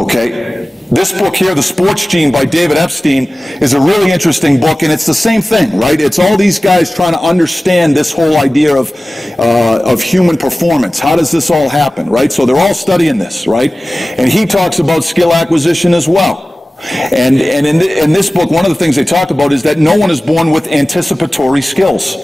Okay? This book here, The Sports Gene by David Epstein, is a really interesting book, and it's the same thing, right? It's all these guys trying to understand this whole idea of, uh, of human performance. How does this all happen, right? So they're all studying this, right? And he talks about skill acquisition as well. And, and in, in this book, one of the things they talk about is that no one is born with anticipatory skills,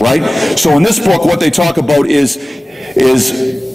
right? So in this book, what they talk about is, is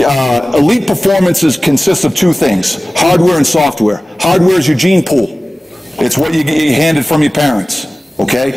uh, elite performances consist of two things, hardware and software. Hardware is your gene pool. It's what you get handed from your parents, okay?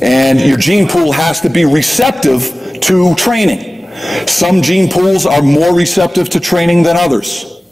And your gene pool has to be receptive to training. Some gene pools are more receptive to training than others,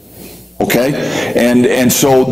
okay? And, and so